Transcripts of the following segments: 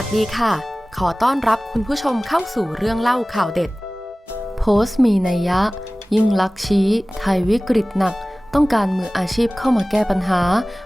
วัสดีค่ะ ขอต้อนรับคุณผู้ชมเข้าสู่เรื่องเล่าข่าวเด็ด โพสต์มีนัยยะ ยิ่งลักชี้ ไทยวิกฤตหนัก ต้องการมืออาชีพเข้ามาแก้ปัญหา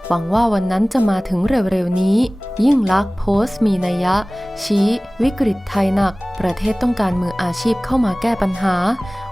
หวังว่าวันนั้นจะมาถึงเร็วๆนี้ ยิ่งลักษ์โพสต์มีนัยยะ ชี้ วิกฤตไทยหนัก ประเทศต้องการมืออาชีพเข้ามาแก้ปัญหา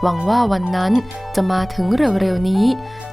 หวังว่าวันนั้นจะมาถึงเร็วๆนี้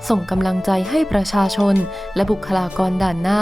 ส่งกำลังใจให้ประชาชน และบุคลากรด่านหน้า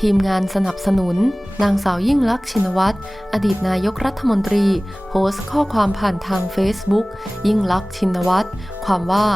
ทีมงานสนับสนุน นางสาวยิ่งลักษณ์ชินวัตรอดีตนายกรัฐมนตรี โพสต์ข้อความผ่านทาง Facebook ยิ่งลักษณ์ชินวัตรความว่า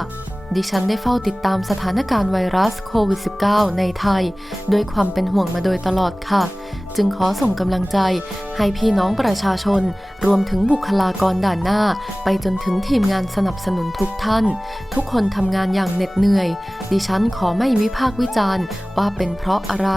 ดิฉันได้เฝ้าติดตามสถานการณ์ไวรัสโควิด -19 ในไทย ด้วยความเป็นห่วงมาโดยตลอดค่ะ จึงขอส่งกำลังใจให้พี่น้องประชาชน รวมถึงบุคลากรด่านหน้า ไปจนถึงทีมงานสนับสนุนทุกท่าน ทุกคนทำงานอย่างเหน็ดเหนื่อย ดิฉันขอไม่วิพากษ์วิจารณ์ ว่าเป็นเพราะอะไร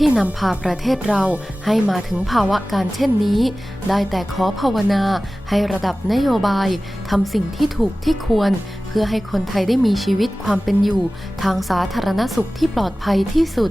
ที่นำพาประเทศเราให้มาถึงภาวะการเช่นนี้ ได้แต่ขอภาวนาให้ระดับนโยบายทำสิ่งที่ถูกที่ควร พื่อให้คนไทยได้มีชีวิตความเป็นอยู่ ทางสาธารณสุขที่ปลอดภัยที่สุด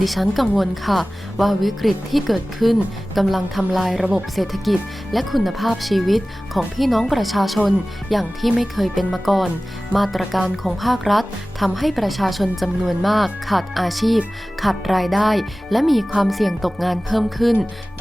ดิฉันกังวลค่ะ ว่าวิกฤตที่เกิดขึ้นกำลังทำลายระบบเศรษฐกิจ และคุณภาพชีวิตของพี่น้องประชาชนอย่างที่ไม่เคยเป็นมาก่อน มาตรการของภาครัฐทำให้ประชาชนจำนวนมาก ขาดอาชีพ ขาดรายได้ และมีความเสี่ยงตกงานเพิ่มขึ้น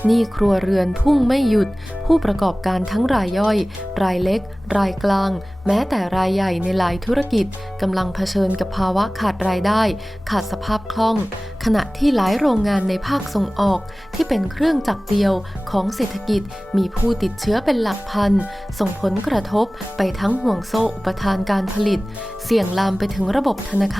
หนี้ครัวเรือนพุ่งไม่หยุด ผู้ประกอบการทั้งรายย่อย รายเล็ก รายกลาง แม้แต่รายใหญ่ในหลายธุรกิจกำลังเผชิญกับภาวะขาดรายได้ ขาดสภาพคล่อง ขณะที่หลายโรงงานในภาคส่งออกที่เป็นเครื่องจักรเดียวของเศรษฐกิจมีผู้ติดเชื้อเป็นหลักพัน ส่งผลกระทบไปทั้งห่วงโซ่อุปทานการผลิต เสี่ยงลามไปถึงระบบธนาค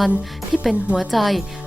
ารที่เป็นหัวใจ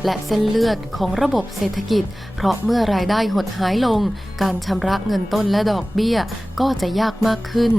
และเส้นเลือดของระบบเศรษฐกิจ เพราะเมื่อรายได้หดหายลง การชำระเงินต้นและดอกเบี้ยก็จะยากมากขึ้น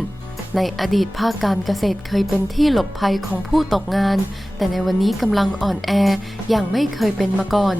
ในอดีตภาคการเกษตรเคยเป็นที่หลบภัยของผู้ตกงาน แต่ในวันนี้กำลังอ่อนแออย่างไม่เคยเป็นมาก่อน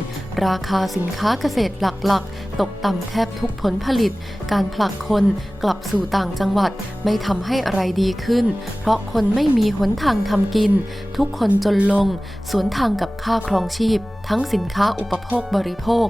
ราคาสินค้าเกษตรหลักๆ ตกต่ำแทบทุกผลผลิต การผลักคนกลับสู่ต่างจังหวัดไม่ทำให้อะไรดีขึ้น เพราะคนไม่มีหนทางทำกิน ทุกคนจนลง สวนทางกับค่าครองชีพ ทั้งสินค้าอุปโภคบริโภค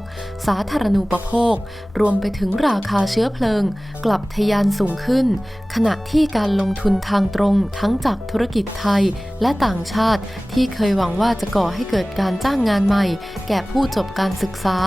สาธารณูปโภค รวมไปถึงราคาเชื้อเพลิง กลับทะยานสูงขึ้น ขณะที่การลงทุนทางตรงทั้งจากธุรกิจไทยและต่างชาติที่เคยหวังว่าจะก่อให้เกิดการจ้างงานใหม่ แก่ผู้จบการศึกษา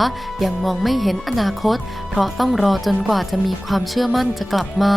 ยังมองไม่เห็นอนาคต เพราะต้องรอจนกว่าจะมีความเชื่อมั่นจะกลับมา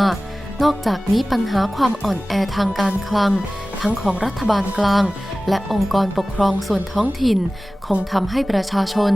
นอกจากนี้ปัญหาความอ่อนแอทางการคลัง ทั้งของรัฐบาลกลาง และองค์กรปกครองส่วนท้องถิ่น คงทำให้ประชาชน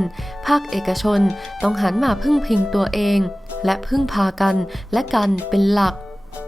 ภาคเอกชนต้องหันมาพึ่งพิงตัวเอง และพึ่งพากันและกันเป็นหลัก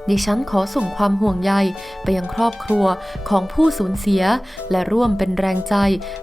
ดิฉันขอส่งความห่วงใยไปยังครอบครัวของผู้สูญเสีย และร่วมเป็นแรงใจ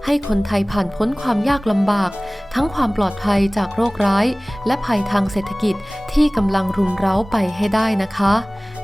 ให้คนไทยผ่านพ้นความยากลำบาก ทั้งความปลอดภัยจากโรคร้าย และภัยทางเศรษฐกิจที่กำลังรุมเร้าไปให้ได้นะคะ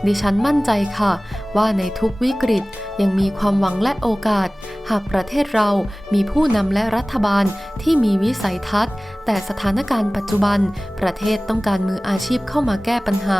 ดิฉันมั่นใจค่ะ ว่าในทุกวิกฤตยังมีความหวังและโอกาส หากประเทศเรามีผู้นำและรัฐบาลที่มีวิสัยทัศน์ แต่สถานการณ์ปัจจุบัน ประเทศต้องการมืออาชีพเข้ามาแก้ปัญหา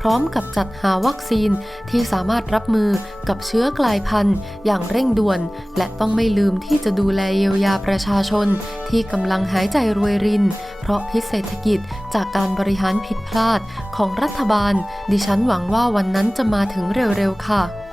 พร้อมกับจัดหาวัคซีนที่สามารถรับมือกับเชื้อกลายพันธุ์ อย่างเร่งด่วน และต้องไม่ลืมที่จะดูแลเยียวยาประชาชน ที่กำลังหายใจรวยริน เพราะพิษเศรษฐกิจจากการบริหารผิดพลาดของรัฐบาล ดิฉันหวังว่าวันนั้นจะมาถึงเร็วๆค่ะ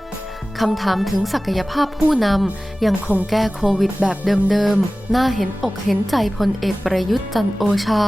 คำถามถึงศักยภาพผู้นำยังคงแก้โควิดแบบเดิมๆ น่าเห็นอกเห็นใจพลเอกประยุทธ์จันโอชา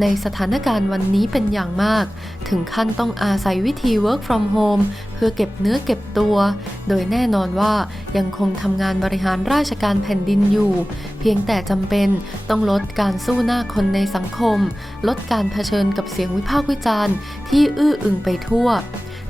ในสถานการณ์วันนี้เป็นอย่างมาก ถึงขั้นต้องอาศัยวิธี work from home เพื่อเก็บเนื้อเก็บตัว โดยแน่นอนว่ายังคงทำงานบริหารราชการแผ่นดินอยู่ เพียงแต่จำเป็นต้องลดการสู้หน้าคนในสังคม ลดการเผชิญกับเสียงวิพากษ์วิจารณ์ที่อื้ออึงไปทั่ว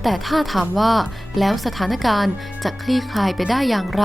แต่ถ้าถามว่าแล้วสถานการณ์จะคลี่คลายไปได้อย่างไร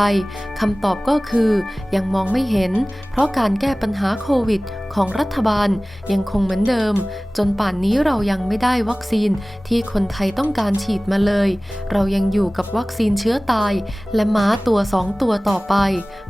คำตอบก็คือยังมองไม่เห็น เพราะการแก้ปัญหาโควิดของรัฐบาลยังคงเหมือนเดิม จนป่านนี้เรายังไม่ได้วัคซีนที่คนไทยต้องการฉีดมาเลย เรายังอยู่กับวัคซีนเชื้อตาย และม้าตัวสองตัวต่อไป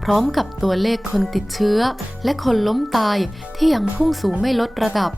พร้อมกับตัวเลขคนติดเชื้อ และคนล้มตายที่ยังพุ่งสูงไม่ลดระดับ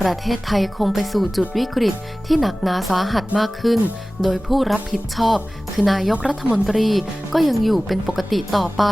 ประเทศไทยคงไปสู่จุดวิกฤตที่หนักหนาสาหัสมากขึ้น โดยผู้รับผิดชอบ คือนายกรัฐมนตรีก็ยังอยู่เป็นปกติต่อไป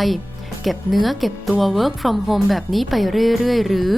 เก็บเนื้อเก็บตัว work from home แบบนี้ไปเรื่อยๆ หรือ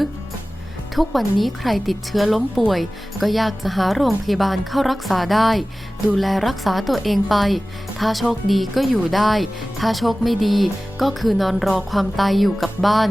ททุกวันนี้ใครติดเชื้อล้มป่วย ก็ยากจะหาโรงพยาบาลเข้ารักษาได้ ดูแลรักษาตัวเองไป ถ้าโชคดีก็อยู่ได้ ถ้าโชคไม่ดีก็คือนอนรอความตายอยู่กับบ้าน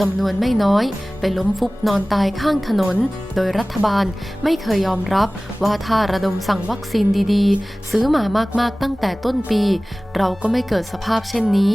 จำนวนไม่น้อย ไปล้มฟุบนอนตายข้างถนน โดยรัฐบาลไม่เคยยอมรับว่าถ้าระดมสั่งวัคซีนดีๆ ซื้อมามากๆตั้งแต่ต้นปี เราก็ไม่เกิดสภาพเช่นนี้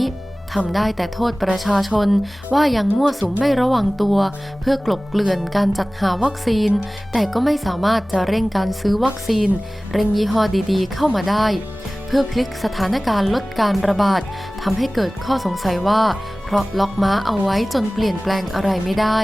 ทำได้แต่โทษประชาชนว่ายังมั่วสุมไม่ระวังตัว เพื่อกลบเกลื่อนการจัดหาวัคซีน แต่ก็ไม่สามารถจะเร่งการซื้อวัคซีน เร่งยี่ห้อดีๆ เข้ามาได้ เพื่อพลิกสถานการณ์ลดการระบาดทำให้เกิดข้อสงสัยว่า เพราะล็อกม้าเอาไว้จนเปลี่ยนแปลงอะไรไม่ได้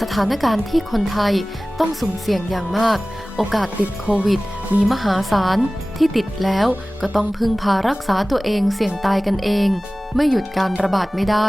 สถานการณ์ที่คนไทยต้องสุ่มเสี่ยงอย่างมาก โอกาสติดโควิด มีมหาศาลที่ติดแล้วก็ต้องพึ่งพารักษาตัวเองเสี่ยงตายกันเองไม่หยุดการระบาดไม่ได้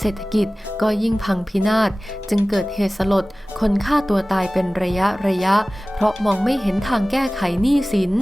เศรษฐกิจก็ยิ่งพังพินาศ จึงเกิดเหตุสลด คนฆ่าตัวตายเป็นระยะระยะ เพราะมองไม่เห็นทางแก้ไขหนี้สิน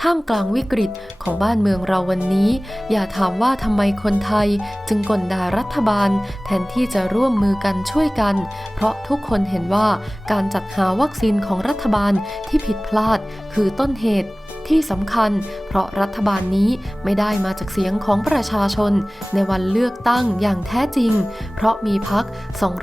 ท่ามกลางวิกฤตของบ้านเมืองเราวันนี้ อย่าถามว่าทำไมคนไทย จึงกลด่ารัฐบาล แทนที่จะร่วมมือกันช่วยกัน เพราะทุกคนเห็นว่าการจัดหาวัคซีนของรัฐบาลที่ผิดพลาดคือต้นเหตุ ที่สำคัญ เพราะรัฐบาลนี้ไม่ได้มาจากเสียงของประชาชน ในวันเลือกตั้งอย่างแท้จริง เพราะมีพัก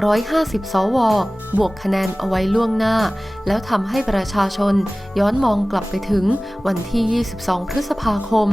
250 สว บวกคะแนนเอาไว้ล่วงหน้า แล้วทำให้ประชาชน ย้อนมองกลับไปถึงวันที่ 22 พฤษภาคม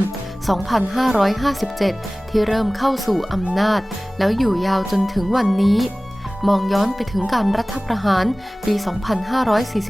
2557 ที่เริ่มเข้าสู่อำนาจ แล้วอยู่ยาวจนถึงวันนี้ มองย้อนไปถึงการรัฐประหารปี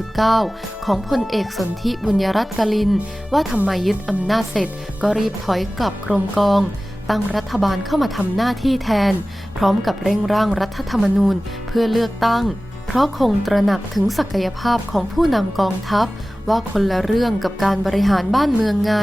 2549 ของพลเอกสนธิบุญยรัตน์กลิน ว่าทำไมยึดอำนาจเสร็จ ก็รีบถอยกลับกรมกองตั้งรัฐบาลเข้ามาทำหน้าที่แทน พร้อมกับเร่งร่างรัฐธรรมนูญเพื่อเลือกตั้ง เพราะคงตระหนักถึงศักยภาพของผู้นำกองทัพ ว่าคนละเรื่องกับการบริหารบ้านเมืองไง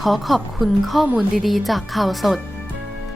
ขอขอบคุณข้อมูลดีๆ จากข่าวสด